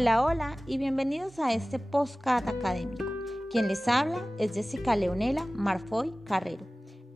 Hola, hola y bienvenidos a este podcast académico. Quien les habla es Jessica Leonela Marfoy Carrero,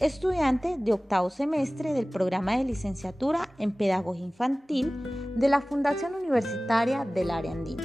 estudiante de octavo semestre del programa de licenciatura en Pedagogía Infantil de la Fundación Universitaria del Área Andina.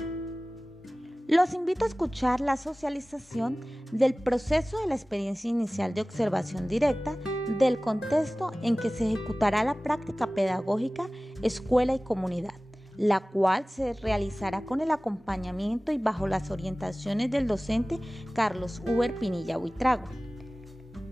Los invito a escuchar la socialización del proceso de la experiencia inicial de observación directa del contexto en que se ejecutará la práctica pedagógica escuela y comunidad la cual se realizará con el acompañamiento y bajo las orientaciones del docente Carlos Uber Pinilla Huitrago.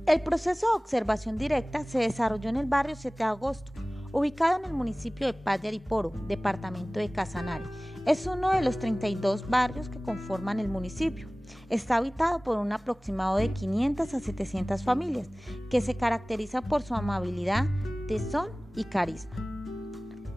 El proceso de observación directa se desarrolló en el barrio 7 de agosto, ubicado en el municipio de Paz de Ariporo, departamento de Casanare. Es uno de los 32 barrios que conforman el municipio. Está habitado por un aproximado de 500 a 700 familias, que se caracteriza por su amabilidad, tesón y carisma.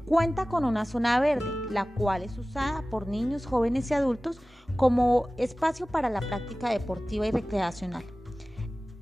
Cuenta con una zona verde, la cual es usada por niños, jóvenes y adultos como espacio para la práctica deportiva y recreacional.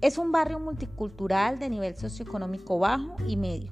Es un barrio multicultural de nivel socioeconómico bajo y medio.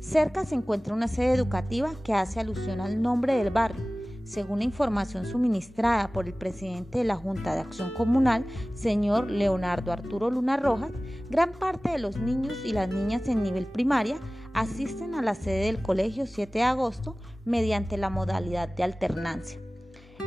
Cerca se encuentra una sede educativa que hace alusión al nombre del barrio. Según la información suministrada por el presidente de la Junta de Acción Comunal, señor Leonardo Arturo Luna Rojas, gran parte de los niños y las niñas en nivel primaria asisten a la sede del colegio 7 de agosto mediante la modalidad de alternancia.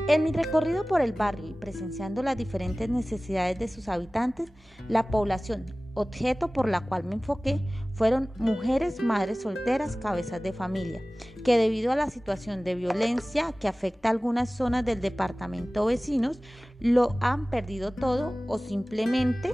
En mi recorrido por el barrio y presenciando las diferentes necesidades de sus habitantes, la población objeto por la cual me enfoqué fueron mujeres, madres solteras, cabezas de familia, que debido a la situación de violencia que afecta a algunas zonas del departamento vecinos, lo han perdido todo o simplemente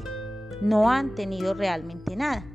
no han tenido realmente nada.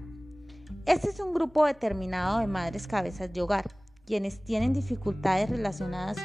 Este es un grupo determinado de madres cabezas de hogar, quienes tienen dificultades relacionadas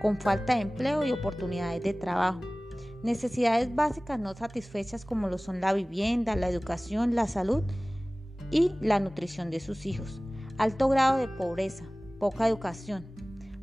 con falta de empleo y oportunidades de trabajo. Necesidades básicas no satisfechas como lo son la vivienda, la educación, la salud y la nutrición de sus hijos. Alto grado de pobreza, poca educación.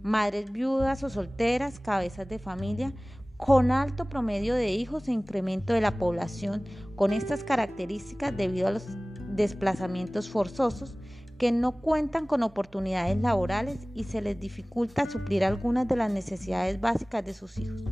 Madres viudas o solteras, cabezas de familia, con alto promedio de hijos e incremento de la población con estas características debido a los desplazamientos forzosos que no cuentan con oportunidades laborales y se les dificulta suplir algunas de las necesidades básicas de sus hijos.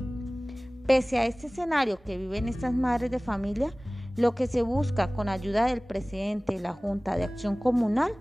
Pese a este escenario que viven estas madres de familia, lo que se busca con ayuda del presidente de la Junta de Acción Comunal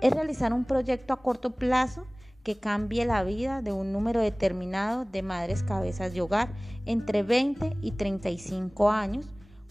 es realizar un proyecto a corto plazo que cambie la vida de un número determinado de madres cabezas de hogar entre 20 y 35 años,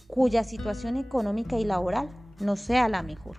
cuya situación económica y laboral no sea la mejor.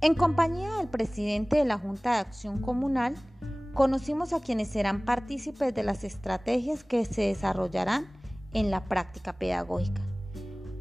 En compañía del presidente de la Junta de Acción Comunal, conocimos a quienes serán partícipes de las estrategias que se desarrollarán en la práctica pedagógica.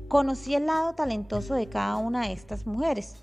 Conocí el lado talentoso de cada una de estas mujeres,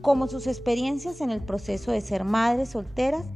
como sus experiencias en el proceso de ser madres solteras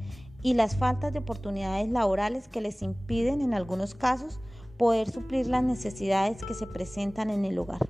y las faltas de oportunidades laborales que les impiden en algunos casos poder suplir las necesidades que se presentan en el hogar.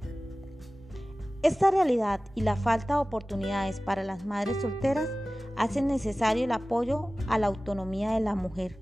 Esta realidad y la falta de oportunidades para las madres solteras hacen necesario el apoyo a la autonomía de la mujer.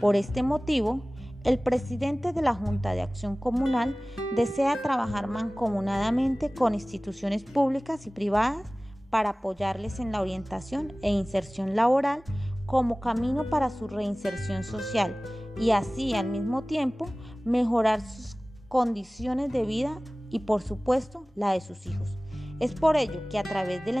Por este motivo, el presidente de la Junta de Acción Comunal desea trabajar mancomunadamente con instituciones públicas y privadas para apoyarles en la orientación e inserción laboral como camino para su reinserción social y así al mismo tiempo mejorar sus condiciones de vida y por supuesto la de sus hijos. Es por ello que a través de la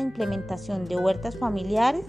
implementación de huertas familiares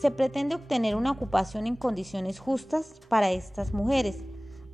se pretende obtener una ocupación en condiciones justas para estas mujeres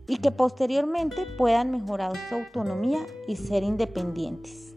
y que posteriormente puedan mejorar su autonomía y ser independientes.